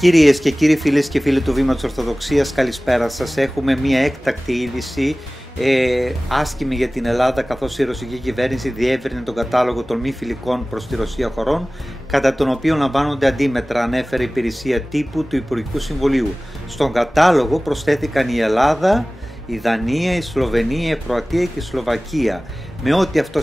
Κυρίες και κύριοι φίλες και φίλοι του Βήματος Ορθοδοξίας, καλησπέρα σας. Έχουμε μία έκτακτη είδηση ε, άσκημη για την Ελλάδα καθώς η ρωσική κυβέρνηση διεύρυνε τον κατάλογο των μη φιλικών προς τη Ρωσία χωρών κατά τον οποίο λαμβάνονται αντίμετρα ανέφερε η υπηρεσία τύπου του Υπουργικού Συμβουλίου. Στον κατάλογο προσθέθηκαν η Ελλάδα, η Δανία, η Σλοβενία, η Κροατία και η Σλοβακία με ό,τι αυτό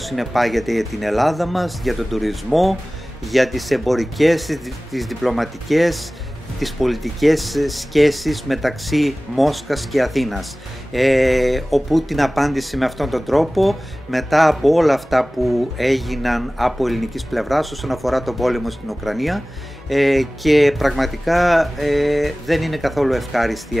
συνεπάγεται για την Ελλάδα μας, για τον τουρισμό, για τις εμπορικές, τις διπλωματικές, τις πολιτικές σχέσεις μεταξύ Μόσχας και Αθήνας. Ε, ο Πούτιν απάντησε με αυτόν τον τρόπο μετά από όλα αυτά που έγιναν από ελληνικής πλευράς όσον αφορά τον πόλεμο στην Ουκρανία ε, και πραγματικά ε, δεν είναι καθόλου ευχάριστη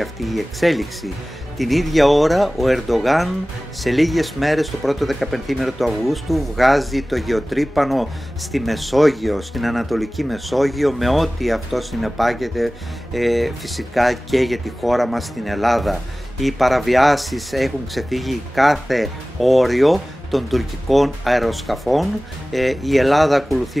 αυτή η εξέλιξη. Την ίδια ώρα ο Ερντογάν σε λίγες μέρες το πρώτο 15 του Αυγούστου βγάζει το γεωτρύπανο στη Μεσόγειο, στην Ανατολική Μεσόγειο με ό,τι αυτό συνεπάγεται ε, φυσικά και για τη χώρα μας στην Ελλάδα. Οι παραβιάσεις έχουν ξεφύγει κάθε όριο των τουρκικών αεροσκαφών. Ε, η Ελλάδα ακολουθεί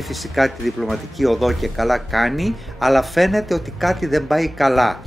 φυσικά τη διπλωματική οδό και καλά κάνει, αλλά φαίνεται ότι κάτι δεν πάει καλά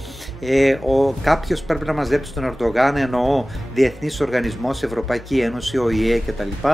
ε, ο, κάποιος πρέπει να μαζέψει τον Ερντογάν, εννοώ Διεθνής Οργανισμός, Ευρωπαϊκή Ένωση, ΟΗΕ κτλ.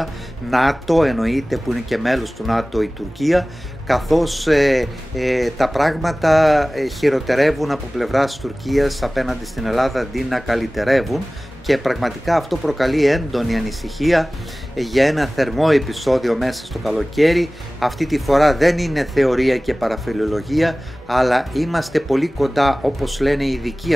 ΝΑΤΟ εννοείται που είναι και μέλος του ΝΑΤΟ η Τουρκία, καθώς ε, ε, τα πράγματα ε, χειροτερεύουν από πλευράς Τουρκίας απέναντι στην Ελλάδα αντί να καλυτερεύουν και πραγματικά αυτό προκαλεί έντονη ανησυχία για ένα θερμό επεισόδιο μέσα στο καλοκαίρι. Αυτή τη φορά δεν είναι θεωρία και παραφιλολογία, αλλά είμαστε πολύ κοντά, όπως λένε οι ειδικοί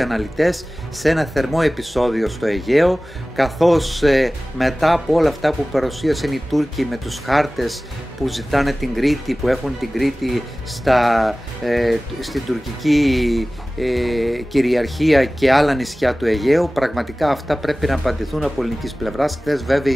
αναλυτές, σε ένα θερμό επεισόδιο στο Αιγαίο, καθώς ε, μετά από όλα αυτά που παρουσίασαν οι Τούρκοι με τους χάρτες που ζητάνε την Κρήτη, που έχουν την Κρήτη στα, ε, στην τουρκική ε, κυριαρχία και άλλα νησιά του Αιγαίου, πραγματικά αυτά πρέπει να απαντηθούν από ελληνικής πλευράς. Χθες, βέβαια,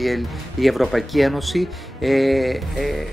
η Ευρωπαϊκή Ένωση ε, ε,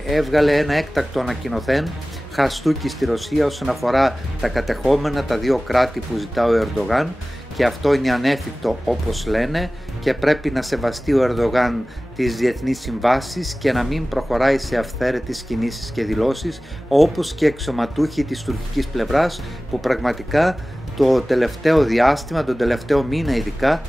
έβγαλε ένα έκτακτο ανακοινωθέν χαστούκι στη Ρωσία όσον αφορά τα κατεχόμενα, τα δύο κράτη που ζητά ο Ερντογάν και αυτό είναι ανέφικτο όπως λένε και πρέπει να σεβαστεί ο Ερντογάν τις διεθνείς συμβάσεις και να μην προχωράει σε αυθαίρετες κινήσεις και δηλώσεις όπως και εξωματούχοι της τουρκικής πλευράς που πραγματικά το τελευταίο διάστημα, τον τελευταίο μήνα ειδικά,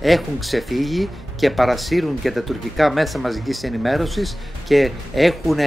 έχουν ξεφύγει και παρασύρουν και τα τουρκικά μέσα μαζικής ενημέρωσης και έχουν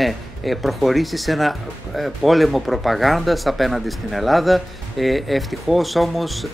ε, προχωρήσει σε ένα ε, πόλεμο προπαγάνδας απέναντι στην Ελλάδα. Ε, ευτυχώς όμως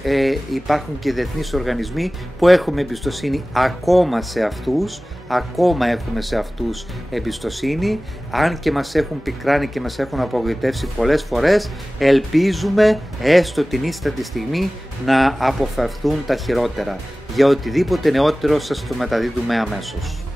υπάρχουν και διεθνείς οργανισμοί που έχουμε εμπιστοσύνη ακόμα σε αυτούς, ακόμα έχουμε σε αυτούς εμπιστοσύνη, αν και μας έχουν πικράνει και μας έχουν απογοητεύσει πολλές φορές, ελπίζουμε έστω την ίστατη στιγμή να αποφευθούν τα χειρότερα. Για οτιδήποτε νεότερο σας το μεταδίδουμε αμέσως.